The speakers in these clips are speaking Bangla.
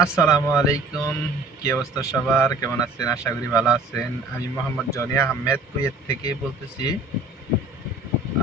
আসসালামু আলাইকুম। কি অবস্থা সবার? কেমন আছেন? আশা করি ভালো আছেন। আমি মোহাম্মদ জনি আহমেদ, কুয়েত থেকে বলতেছি।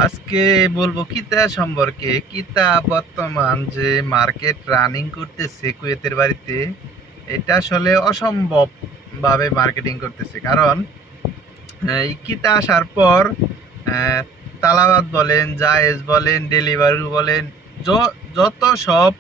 আজকে বলব কিতা সম্পর্কে? কিতা বর্তমান যে মার্কেট রানিং করতেছে কুয়েতের বাড়িতে, এটা আসলে অসম্ভব ভাবে মার্কেটিং করতেছে। কারণ এই কিতা আসার পর তালাবাদ বলেন, জায়েজ বলেন, ডেলিভারি বলেন যত সব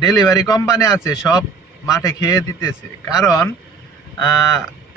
ডেলিভারি কোম্পানি আছে সব মাঠে খেয়ে দিতেছে। কারণ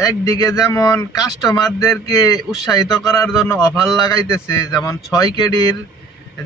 একদিকে যেমন কাস্টমারদেরকে উৎসাহিত করার জন্য অফার লাগাইতেছে যেমন ছয় কেডির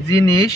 জিনিস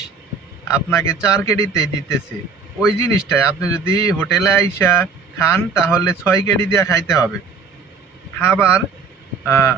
আপনাকে চার কেডিতে দিতেছে। ওই জিনিসটাই আপনি যদি হোটেলে আইসা খান তাহলে ছয় কেডি দিয়ে খাইতে হবে। আহ,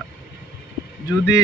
যদি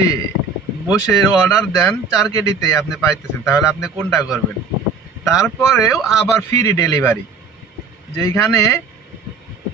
বসে অর্ডার দেন চার কেডিতেই আপনি পাইতেছেন তাহলে আপনি কোনটা করবেন? তারপরেও আবার ফ্রি ডেলিভারি যেখানে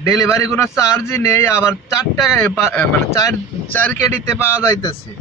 ডেলিভারি কোনো চার্জই নেই, আবার চার টাকায় মানে চার চার কেডিতে পাওয়া যাইতেছে।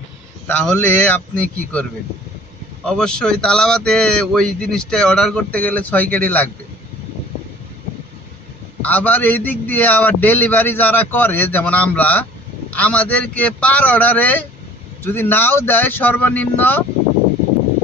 তাহলে আপনি কি করবেন? অবশ্যই তালাবাতে ওই জিনিসটা অর্ডার করতে গেলে ছয় কেডি লাগবে। আবার এই দিক দিয়ে আবার ডেলিভারি যারা করে, যেমন আমরা, আমাদেরকে পার অর্ডারে যদি নাও দেয় সর্বনিম্ন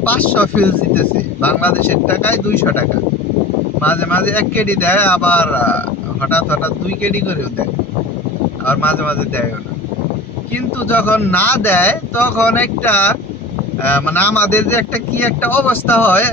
পাঁচশো ফিউজ দিতেছে। বাংলাদেশের টাকায় দুইশো টাকা। মাঝে মাঝে এক কেডি দেয়, আবার হঠাৎ হঠাৎ দুই কেডি করেও দেয়। আবার মাঝে মাঝে দেয়ও না। কিন্তু যখন না দেয়, তখন একটা মানে আমাদের যে একটা কি একটা অবস্থা হয়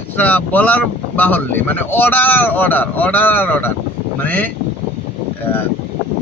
বলার বাহুল্যে। মানে অর্ডার আর অর্ডার অর্ডার আর অর্ডার মানে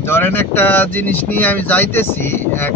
ধরেন একটা জিনিস নিয়ে আমি যাইতেছি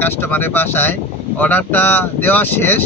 কাস্টমারের বাসায় অর্ডারটা দেওয়া শেষ,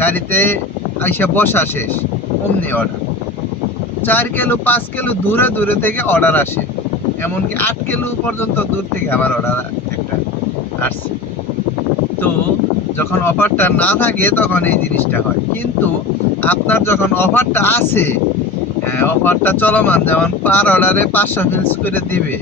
গাড়িতে আইসা বসা শেষ, অমনি অর্ডার চার কিলো, পাঁচ কিলো দূরে দূরে থেকে অর্ডার আসে। এমনকি আট কিলো পর্যন্ত দূর থেকে আমার অর্ডার একটা আসছে। তো যখন অফারটা না থাকে তখন এই জিনিসটা হয়। কিন্তু আপনার যখন অফারটা আছে অফারটা চলমান, যেমন পার অর্ডারে পাঁচশো ফিলস করে দিবে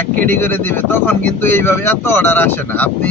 এক কেডি করে দিবে, তখন কিন্তু এইভাবে এত অর্ডার আসে না। আপনি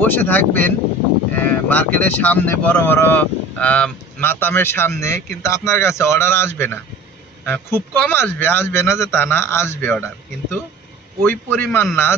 বসে থাকবেন মার্কেটের সামনে বড় বড় মাতামের সামনে, কিন্তু আপনার কাছে অর্ডার আসবে না। খুব কম আসবে আসবে না যে তা না, আসবে অর্ডার কিন্তু ওই পরিমাণ না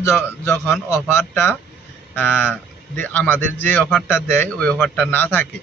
যখন অফারটা আমাদের যে অফারটা দেয়, ওই অফারটা না থাকে।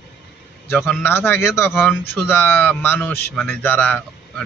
যখন না থাকে, তখন সোজা মানুষ মানে যারা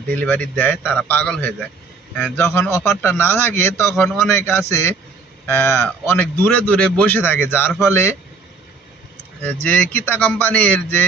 ডেলিভারি দেয়, তারা পাগল হয়ে যায়। যখন অফারটা না থাকে, তখন অনেক আছে অনেক দূরে দূরে বসে থাকে। যার ফলে যে কিতা কোম্পানির যে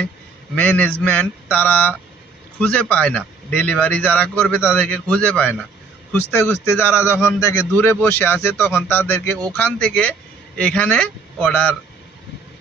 ম্যানেজমেন্ট তারা খুঁজে পায় না। ডেলিভারি যারা করবে তাদেরকে খুঁজে পায় না। খুঁজতে খুঁজতে যারা যখন থেকে দূরে বসে আছে, তখন তাদেরকে ওখান থেকে এখানে অর্ডার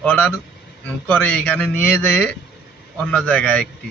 অর্ডার করে এখানে নিয়ে যেয়ে অন্য জায়গায় একটি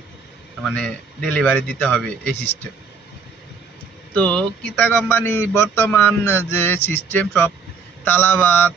মানে ডেলিভারি দিতে হবে এই সিস্টেম তো কিতা কোম্পানি বর্তমান যে সিস্টেম সব তালাবাদ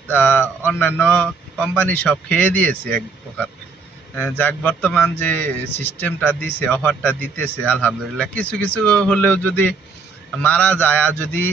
অন্যান্য কোম্পানি সব খেয়ে দিয়েছে এক প্রকার। যাক, বর্তমান যে সিস্টেমটা দিছে অফারটা দিতেছে, আলহামদুলিল্লাহ। কিছু কিছু হলেও যদি মারা যায় আর যদি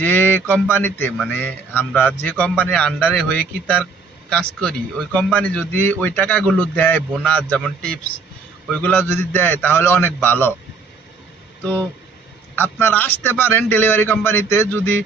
যে কোম্পানিতে মানে আমরা যে কোম্পানির আন্ডারে হয়ে কি তার কাজ করি, ওই কোম্পানি যদি ওই টাকাগুলো দেয় বোনাস যেমন টিপস ওইগুলো যদি দেয়, তাহলে অনেক ভালো। তো আপনারা আসতে পারেন ডেলিভারি কোম্পানিতে যদি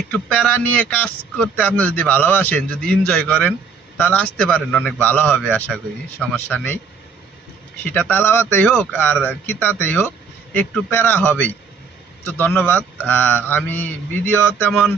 একটু প্যারা নিয়ে কাজ করতে আপনি যদি ভালোবাসেন, যদি এনজয় করেন তাহলে আসতে পারেন, অনেক ভালো হবে আশা করি, সমস্যা নেই। সেটা তালাবাতেই হোক আর কিতাতেই হোক, একটু প্যারা হবেই। তো ধন্যবাদ আমি ভিডিও তেমন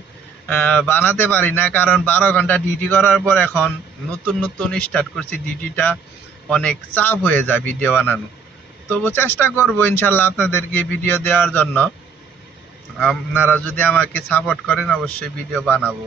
বানাতে পারি না, কারণ বারো ঘণ্টা ডিউটি করার পর এখন নতুন নতুন স্টার্ট করছি ডিউটিটা অনেক চাপ হয়ে যায় ভিডিও বানানো। তবু চেষ্টা করব ইনশাল্লাহ আপনাদেরকে ভিডিও দেওয়ার জন্য। আপনারা যদি আমাকে সাপোর্ট করেন, অবশ্যই ভিডিও বানাবো।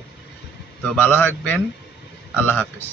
তো ভালো থাকবেন। আল্লাহ হাফিজ।